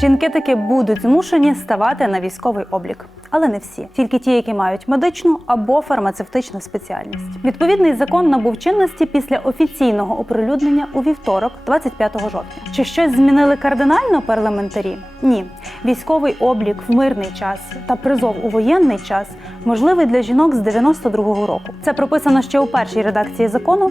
Жінки таки будуть змушені ставати на військовий облік. Але не всі, тільки ті, які мають медичну або фармацевтичну спеціальність. Відповідний закон набув чинності після офіційного оприлюднення у вівторок, 25 жовтня. Чи щось змінили кардинально парламентарі? Ні. Військовий облік в мирний час та призов у воєнний час можливий для жінок з 92-го року. Це прописано ще у першій редакції закону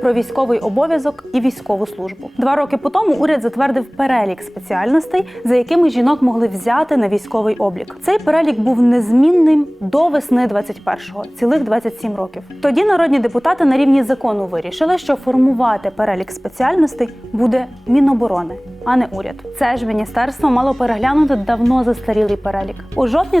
про військовий обов'язок і військову службу. Два роки по тому уряд затвердив перелік спеціальностей, за якими жінок могли взяти на військовий облік. Цей перелік був незмінним до весни 21-го, цілих 27 років. Тоді народні депутати на рівні закону вирішили, що формувати перелік спеціальностей буде Міноборони, а не уряд. Це ж міністерство мало переглянути давно застарілий перелік. У жовтні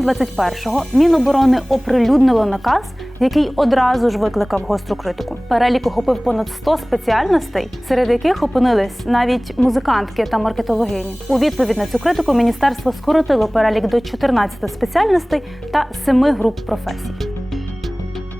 21-го Міноборони оприлюднило наказ, який одразу ж викликав гостру критику. Перелік охопив понад 100 спеціальностей, серед яких опинились навіть музикантки та маркетологині. У відповідь на цю критику міністерство скоротило перелік до 14 спеціальностей та 7 груп професій.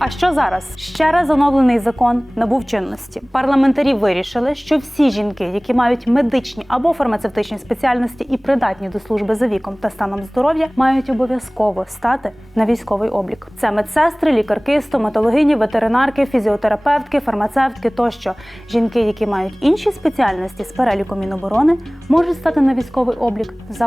А що зараз? Ще раз оновлений закон набув чинності. Парламентарі вирішили, що всі жінки, які мають медичні або фармацевтичні спеціальності і придатні до служби за віком та станом здоров'я, мають обов'язково стати на військовий облік. Це медсестри, лікарки, стоматологині, ветеринарки, фізіотерапевтки, фармацевтки тощо. Жінки, які мають інші спеціальності з переліку Міноборони, можуть стати на військовий облік за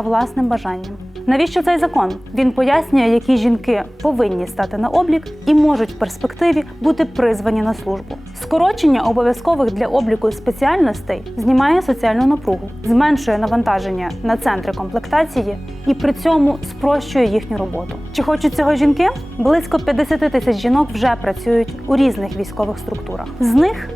власним бажанням. Навіщо цей закон? Він пояснює, які жінки повинні стати на облік і можуть перспективі бути призвані на службу. Скорочення обов'язкових для обліку спеціальностей знімає соціальну напругу, зменшує навантаження на центри комплектації і при цьому спрощує їхню роботу. Чи хочуть цього жінки? Близько 50 тисяч жінок вже працюють у різних військових структурах. З них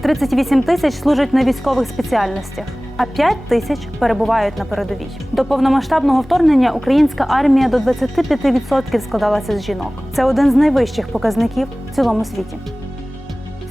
38 тисяч служать на військових спеціальностях а 5 тисяч перебувають на передовій. До повномасштабного вторгнення українська армія до 25% складалася з жінок. Це один з найвищих показників в цілому світі.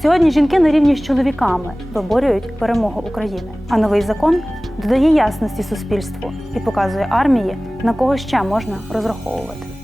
Сьогодні жінки на рівні з чоловіками виборюють перемогу України. А новий закон додає ясності суспільству і показує армії, на кого ще можна розраховувати.